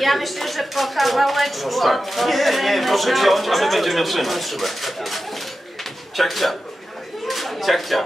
Ja myślę, że po kawałeczku od Nie, nie, proszę wziąć, a my będziemy trzymać. Ciak, ciak. Ciak, ciak.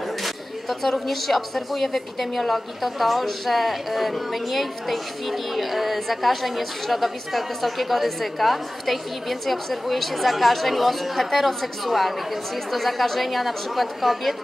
To, co również się obserwuje w epidemiologii, to to, że e, mniej w tej chwili e, zakażeń jest w środowiskach wysokiego ryzyka. W tej chwili więcej obserwuje się zakażeń u osób heteroseksualnych, więc jest to zakażenia na przykład kobiet,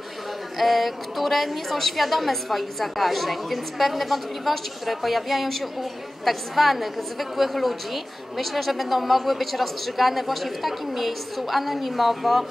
które nie są świadome swoich zakażeń, więc pewne wątpliwości, które pojawiają się u tak zwanych zwykłych ludzi, myślę, że będą mogły być rozstrzygane właśnie w takim miejscu, anonimowo,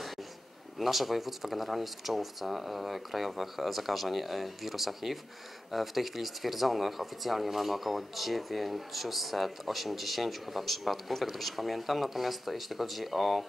Nasze województwo generalnie jest w czołówce e, krajowych e, zakażeń e, wirusa HIV. E, w tej chwili stwierdzonych oficjalnie mamy około 980 chyba przypadków, jak dobrze pamiętam. Natomiast jeśli chodzi o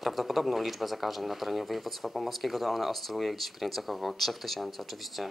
prawdopodobną liczbę zakażeń na terenie województwa pomorskiego, to ona oscyluje gdzieś w granicach około 3000. Oczywiście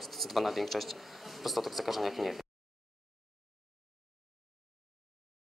zdecydowana większość po prostu o tych zakażeniach nie wie.